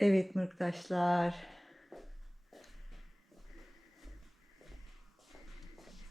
Evet mırktaşlar.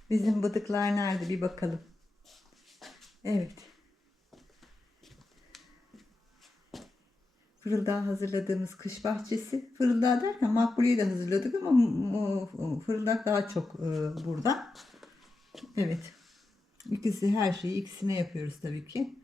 Bizim bıdıklar nerede bir bakalım. Evet. Fırıldağı hazırladığımız kış bahçesi. Fırıldağı derken makbuleyi de hazırladık ama fırıldak daha çok e, burada. Evet. İkisi her şeyi ikisine yapıyoruz tabii ki.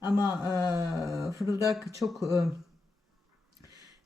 Ama e, fırıldak çok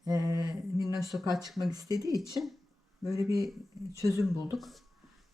e, e, Minnoş sokağa çıkmak istediği için böyle bir çözüm bulduk.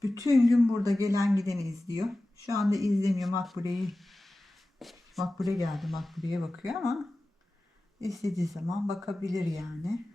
Bütün gün burada gelen gideni izliyor. Şu anda izlemiyor Makbule'yi. Makbule geldi Makbule'ye bakıyor ama istediği zaman bakabilir yani.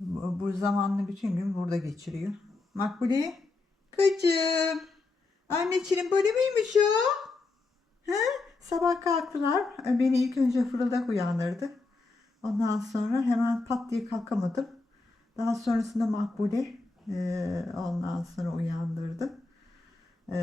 Bu, bu zamanını bütün gün burada geçiriyor. Makbule, kızım, anneciğim böyle miymiş o? He? Sabah kalktılar. Beni ilk önce fırıldak uyandırdı. Ondan sonra hemen pat diye kalkamadım. Daha sonrasında Makbule e, ondan sonra uyandırdı. E,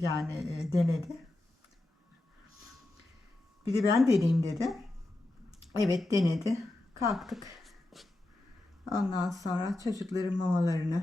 yani e, denedi. Bir de ben deneyeyim dedi. Evet denedi. Kalktık. Ondan sonra çocukların mamalarını,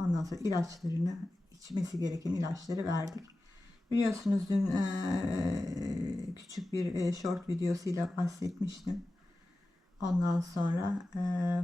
ondan sonra ilaçlarını, içmesi gereken ilaçları verdik. Biliyorsunuz dün e, küçük bir e, short videosuyla bahsetmiştim. Ondan sonra e,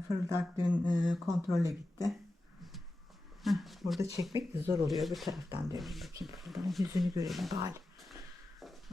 fırıldak dün e, kontrole gitti. Heh, burada çekmek de zor oluyor. Bir taraftan döneyim bakayım. Buradan yüzünü görelim bari.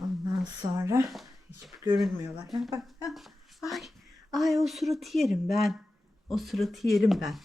Ondan sonra hiç görünmüyorlar. Ha, bak. Ha. Ay, ay o suratı yerim ben. O suratı yerim ben.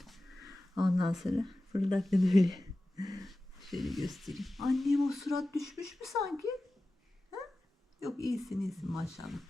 Ondan sonra fırıldak da böyle. Şöyle göstereyim. Annem o surat düşmüş mü sanki? Ha? Yok iyisin iyisin maşallah.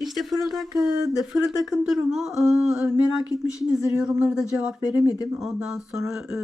İşte fırıldak, e, fırıldakın durumu e, merak etmişsinizdir. Yorumlara da cevap veremedim. Ondan sonra e,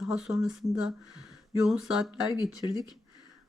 daha sonrasında yoğun saatler geçirdik.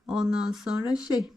Ondan sonra şey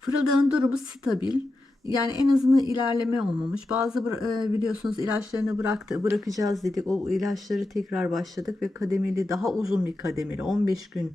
fırıldağın durumu stabil. Yani en azından ilerleme olmamış. Bazı biliyorsunuz ilaçlarını bıraktı, bırakacağız dedik. O ilaçları tekrar başladık ve kademeli daha uzun bir kademeli 15 gün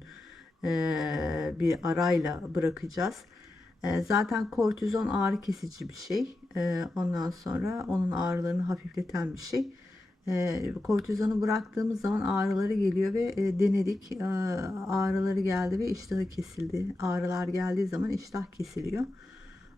bir arayla bırakacağız. E, Zaten kortizon ağrı kesici bir şey. E, Ondan sonra onun ağrılarını hafifleten bir şey. E, Kortizonu bıraktığımız zaman ağrıları geliyor ve e, denedik. E, Ağrıları geldi ve iştahı kesildi. Ağrılar geldiği zaman iştah kesiliyor.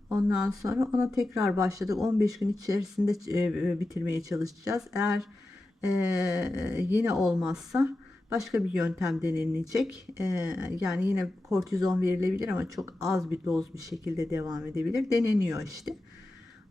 Ondan sonra ona tekrar başladık. 15 gün içerisinde e, bitirmeye çalışacağız. Eğer e, yine olmazsa başka bir yöntem denenecek. E, yani yine kortizon verilebilir ama çok az bir doz bir şekilde devam edebilir. Deneniyor işte.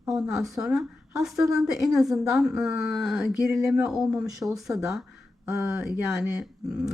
Ondan sonra hastalığında en azından e, gerileme olmamış olsa da e, yani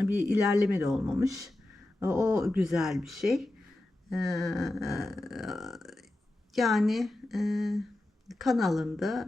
bir ilerleme de olmamış. E, o güzel bir şey. Yani e, kan alındı,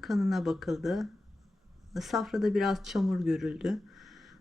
kanına bakıldı. Safrada biraz çamur görüldü.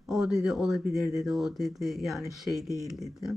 O dedi olabilir dedi, o dedi yani şey değil dedi.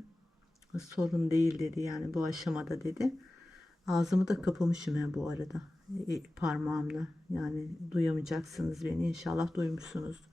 Sorun değil dedi yani bu aşamada dedi. Ağzımı da kapamışım ya bu arada e, parmağımla. Yani duyamayacaksınız beni inşallah duymuşsunuzdur.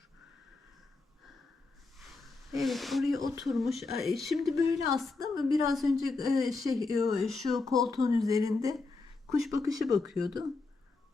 Evet oraya oturmuş. Ay, Şimdi böyle aslında ama biraz önce e, şey e, şu koltuğun üzerinde kuş bakışı bakıyordu.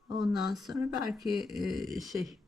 Ondan sonra belki e, şey e,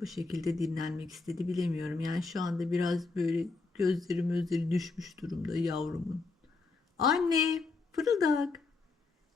bu şekilde dinlenmek istedi bilemiyorum. Yani şu anda biraz böyle gözleri gözleri düşmüş durumda yavrumun. Anne fırıldak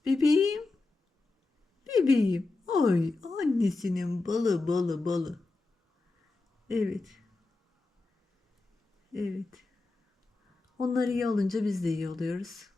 bebeğim bebeğim ay annesinin balı balı balı. Evet. Evet. Onlar iyi olunca biz de iyi oluyoruz.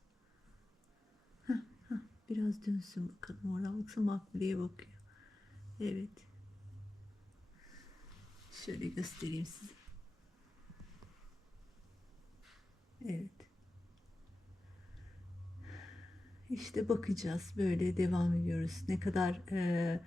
Heh, heh, Biraz dönsün bakalım. Oradan baksana Makbule'ye bakıyor. Evet. Şöyle göstereyim size. Evet. İşte bakacağız. Böyle devam ediyoruz. Ne kadar eee,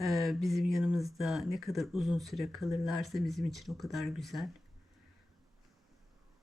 eee, bizim yanımızda ne kadar uzun süre kalırlarsa bizim için o kadar güzel.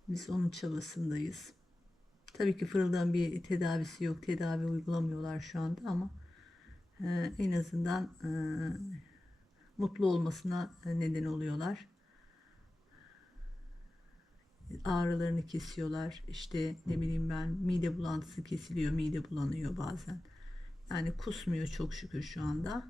Biz onun çabasındayız. Tabii ki fırıldan bir tedavisi yok. Tedavi uygulamıyorlar şu anda ama eee, en azından eee, mutlu olmasına neden oluyorlar. ağrılarını kesiyorlar. İşte ne bileyim ben mide bulantısı kesiliyor, mide bulanıyor bazen. Yani kusmuyor çok şükür şu anda.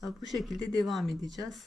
Ha, Bu şekilde devam edeceğiz.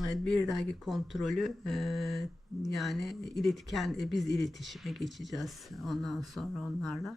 Evet, bir dahaki kontrolü e, yani iletken e, biz iletişime geçeceğiz ondan sonra onlarla.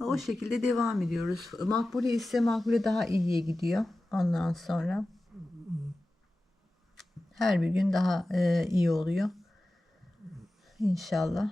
O şekilde devam ediyoruz. Makbule ise Makbule daha iyiye gidiyor. Ondan sonra her bir gün daha e, iyi oluyor. İnşallah.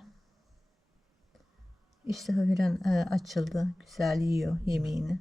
İştahı falan e, açıldı. Güzel yiyor yemeğini.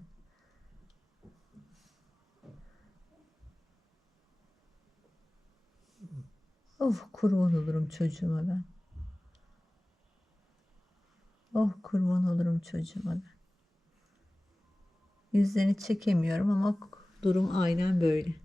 Of kurban olurum çocuğuma ben. Oh kurban olurum çocuğuma ben. Yüzlerini çekemiyorum ama durum aynen böyle.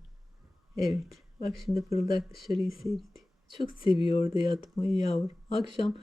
Evet. Bak şimdi fırıldak dışarıyı seyrediyor. Çok seviyor orada yatmayı yavrum. Akşam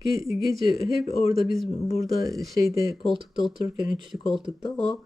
ge- gece hep orada biz burada şeyde koltukta otururken üçlü koltukta o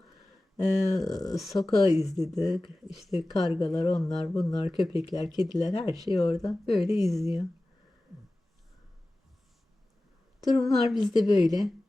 e, sokağı izledik. İşte kargalar onlar bunlar köpekler kediler her şey orada böyle izliyor. Durumlar bizde böyle.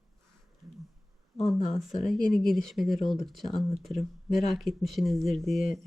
Ondan sonra yeni gelişmeler oldukça anlatırım. Merak etmişsinizdir diye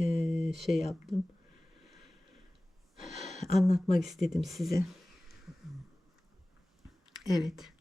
şey yaptım. Anlatmak istedim size. Evet.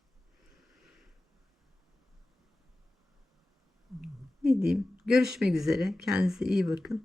Ne diyeyim? Görüşmek üzere. Kendinize iyi bakın.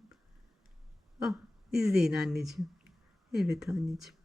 Oh, izleyin anneciğim. Evet anneciğim.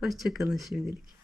Hoşçakalın şimdilik.